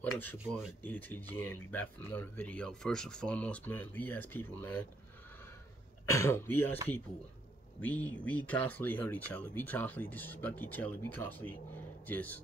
What up, your boy DTG We back from another video. First and foremost, man, we as people, man, we as people, we we constantly hurt each other. We constantly disrespect each other. We constantly just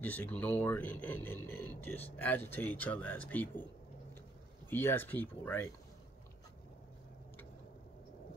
just ignore and, and, and, and just agitate each other as people. We as people, right?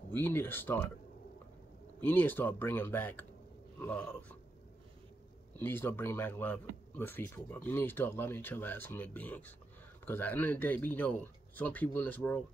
We need to start. We need to start bringing back love. Need to start bringing back love with people, bro. We need to start loving each other as human beings. Because at the end of the day, we know some people in this world,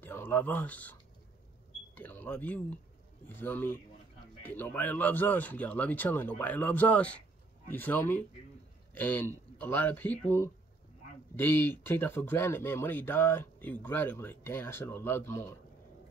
they don't love us. They don't love you. You feel me? Nobody loves us. We gotta love each other. Nobody loves us. You feel me? And a lot of people, they take that for granted, man. When they die, they regret it. Like, damn, I should have loved more.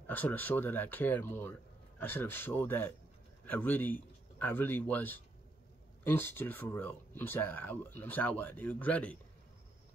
I should have showed that I cared more. I should have showed that I really, I really was interested for real. I'm saying, I, I'm saying what they regret it.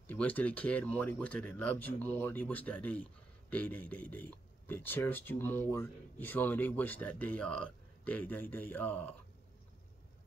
They wish that they cared more. They wish that they loved you more. They wish that they, they, they, they, they, they cherished you more. You feel me? They wish that they, uh, they, they, they, uh,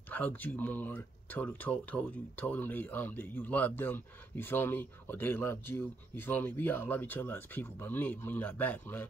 hugged you more. Told, told, told you, told them they, um, that you loved them. You feel me? Or they loved you. You feel me? We gotta love each other as people, but to bring that back, man.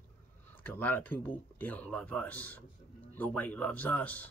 Cause a lot of people, they don't love us. Nobody loves us.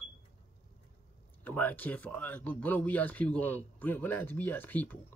Nobody care for us. When are we as people going? When, when are we as people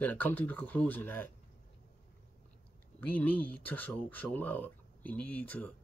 gonna come to the conclusion that we need to show show love? We need to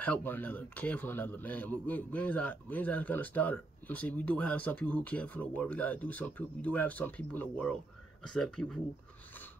help one another, care for one another, man. When, when's that? When's that gonna start? You know I'm saying we do have some people who care for the world. We gotta do some people. We do have some people in the world. I said people who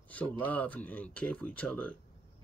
show love and, and care for each other.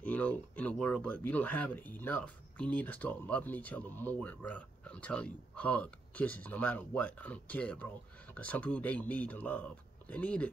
You know, in the world, but we don't have it enough. We need to start loving each other more, bro. I'm telling you, hug, kisses, no matter what. I don't care, bro. Because some people, they need the love. They need it.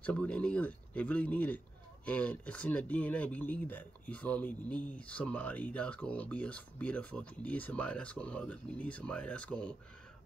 Some people, they need it. They really need it. And it's in the DNA. We need that. You feel me? We need somebody that's going to be us, be there for. We need somebody that's going to hug us. We need somebody that's going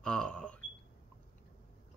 to, uh,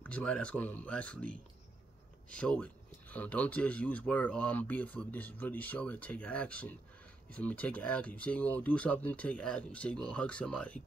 somebody that's going to actually show it. Um, don't just use word, oh, I'm be it for just really show it, take action. You feel me? Take action. You say you're gonna do something, take action. You say you're gonna hug somebody,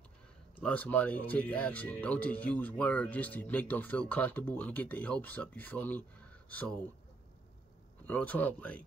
love somebody, oh, take yeah, action. Yeah, Don't just use words just to make them feel comfortable and get their hopes up. You feel me? So, real talk, like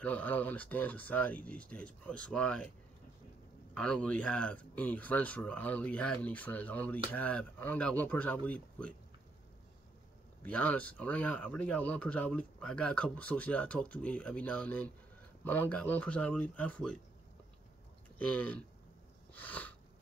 I don't, I don't understand society these days, bro. That's why I don't really have any friends for real. I don't really have any friends. I don't really have. I don't got one person I believe with. Be honest, I really got, I already got one person I believe. I got a couple of associates I talk to every now and then. My mom got one person I really F with. And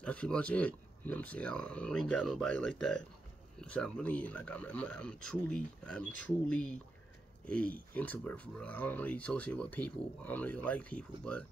that's pretty much it. You know what I'm saying? I don't, I don't really got nobody like that. So I'm really like I'm, I'm, I'm truly I'm truly a introvert for real. I don't really associate with people. I don't really like people, but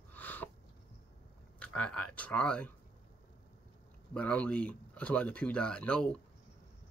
I I try. But I don't really I'm talking about the people that I know.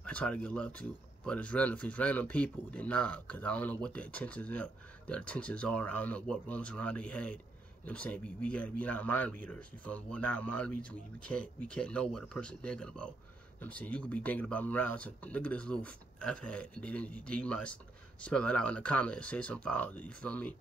I try to get love to. But it's random. If it's random people, then nah, cause I don't know what their intentions are. Their intentions are. I don't know what roams around their head. You know what I'm saying? We, we gotta be not mind readers. You feel me? We're not mind readers. We, we can't we can't know what a person thinking about. You know I'm saying? You could be thinking about me around. So look at this little f head, and then you, you might spell it out in the comments, say some files. You feel me?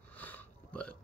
But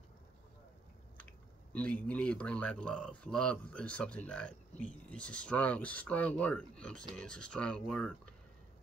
we need, we need to bring back love. Love is something that we, it's a strong it's a strong word. You know what I'm saying? It's a strong word,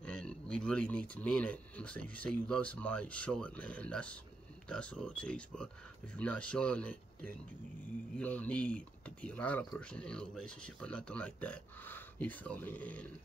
and we really need to mean it. I'm? If you say you love somebody, show it, man. That's that's all it takes. But if you're not showing it, then you, you, don't need to be a lot person in a relationship or nothing like that. You feel me? And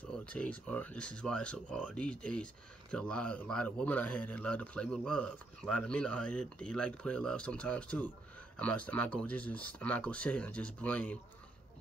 so it takes, or this is why it's so hard these days. Cause a lot, a lot of women out here that love to play with love. A lot of men out here they like to play with love sometimes too. I'm not, I'm not gonna just, I'm not gonna sit here and just blame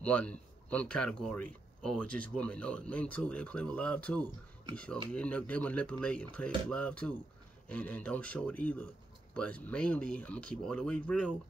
one, one category. Oh, it's just women. No, men too. They play with love too. You feel me? They, manipulate and play with love too and, and don't show it either. But it's mainly, I'm gonna keep it all the way real.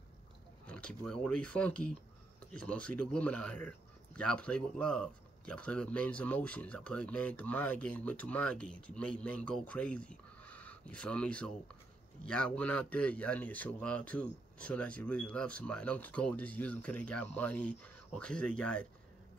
I'm gonna keep it all the way funky. It's mostly the women out here. Y'all play with love. Y'all play with men's emotions. Y'all play with men the mind games, mental mind games. You make men go crazy. You feel me? So y'all women out there, y'all need to show love too. Show that you really love somebody. Don't go just use them because they got money or because they got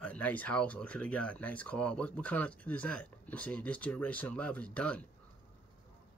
a nice house or could have got a nice car. What, what kind of is that? I'm saying this generation of love is done.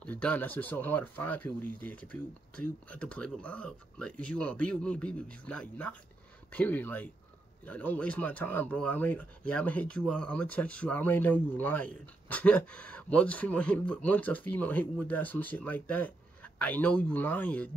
It's done. That's just so hard to find people these days. Can people, people have to play with love. Like if you want to be with me, be with me. If not, you're not. Period. Like don't waste my time, bro. I mean, yeah, I'm gonna hit you. up, I'm gonna text you. I already know you lying. once a female hit, once a female hit with that some shit like that, I know you lying.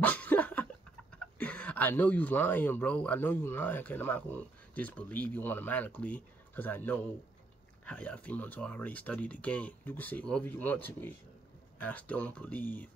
I know you lying, bro. I know you lying, cause I'm not gonna just believe you automatically, cause I know how y'all females are already studied the game. You can say whatever you want to me, I still don't believe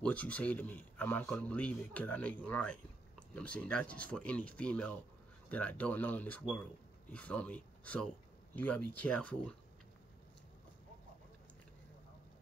what you say to me. I'm not gonna believe it, cause I know you're lying. You know what I'm saying? That's just for any female that I don't know in this world. You feel me? So you gotta be careful.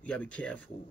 You gotta be careful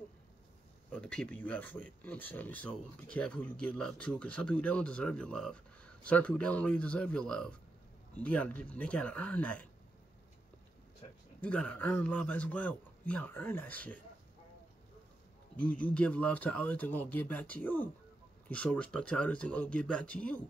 of the people you have with. You know what I'm saying? So be careful who you give love to, because some people don't deserve your love. Certain people don't really deserve your love. You gotta, they gotta earn that. You gotta earn love as well. You gotta earn that shit. You you give love to others, they're gonna give back to you. You show respect to others, they're gonna give back to you.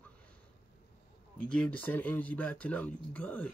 You give the same energy back to them, you good.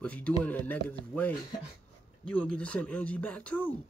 But if you do it in a negative way, you gonna get the same energy back too.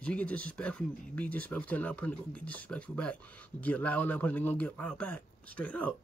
If you get disrespectful, you be disrespectful to another person, gonna get disrespectful back. You get loud on that person, they're gonna get loud back. Straight up.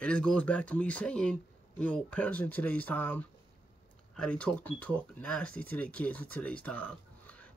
And this goes back to me saying, you know, parents in today's time, how they talk to talk nasty to their kids in today's time.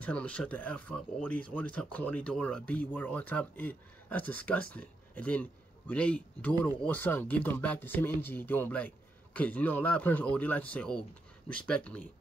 Tell them to shut the F up, all these all this type of corny daughter or B word, all type it that's disgusting. And then when they daughter or son give them back the same energy, they won't like cause you know a lot of parents oh they like to say, Oh, respect me.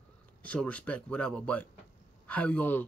Show respect, whatever, but how you gonna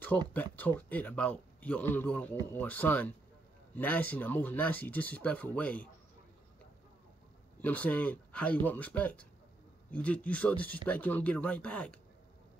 talk back talk it about your own daughter or, or son nasty in the most nasty, disrespectful way. You know what I'm saying? How you want respect? You just you show disrespect, you don't get it right back.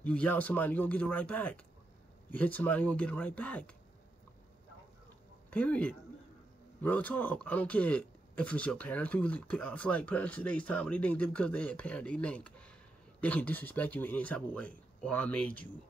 You yell somebody, you don't get it right back. You hit somebody, you don't get it right back. Period. Real talk. I don't care if it's your parents. People, I feel like parents today's time, but they think because they're a parent, they think they can disrespect you in any type of way. Or I made you.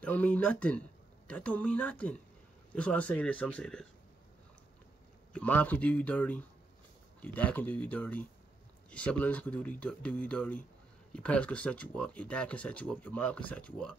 That don't mean nothing. That don't mean nothing. That's why I say this. I'm say this. Your mom can do you dirty. Your dad can do you dirty. Your siblings can do you, do you dirty. Your parents can set you up. Your dad can set you up. Your mom can set you up.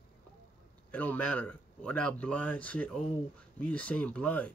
It don't matter. What that blind shit, oh, we the same blood.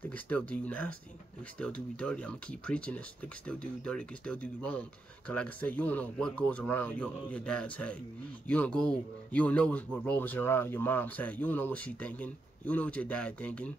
They can still do you nasty. They can still do you dirty. I'm gonna keep preaching this. They can still do you dirty. They can still do you wrong. Cause like I said, you don't know what goes around your your dad's head. You don't go. You don't know what rolls around your mom's head. You don't know what she thinking. You don't know what your dad thinking.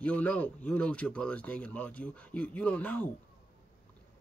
You don't know. You don't know what your brother's thinking about you. You you don't know.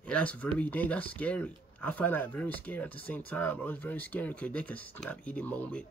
And that's very dang that's scary. I find that very scary at the same time, bro. It's very scary because they can snap any moment.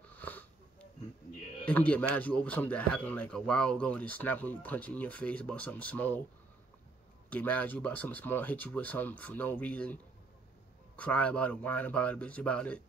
Yeah. They can get mad at you over something that happened like a while ago and just snap when you punch you in your face about something small. Get mad at you about something small, hit you with something for no reason. Cry about it, whine about it, bitch about it.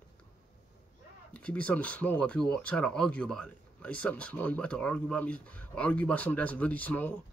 It could be something small, but people try to argue about it. Like something small, you about to argue about me, argue about something that's really small.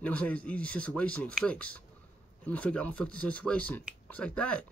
You know what I'm saying? It's easy situation, fix. Let me figure I'm gonna fix the situation. It's like that.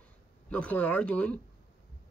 No point arguing.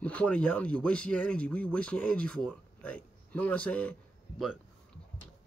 No point of yelling. You're wasting your energy. What are you wasting your energy for? Like, you know what I'm saying? But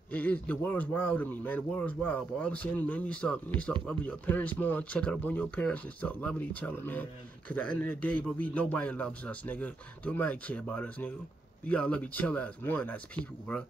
it is the world's wild to me, man. The world's wild. But all I'm saying, man, you start you start loving your parents more, check up on your parents and start loving each other, man. Cause at the end of the day, bro, we nobody loves us, nigga. Nobody care about us, nigga. We gotta love each other as one, as people, bro. And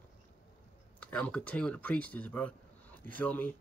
I'm gonna continue to preach this, bro. You feel me?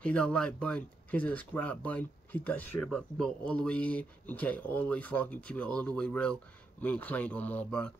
Hit that like button, hit the subscribe button, hit that share button, go all the way in, okay, all the way funky, keep it all the way real. We ain't playing no more, bro.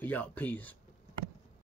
Y'all, peace.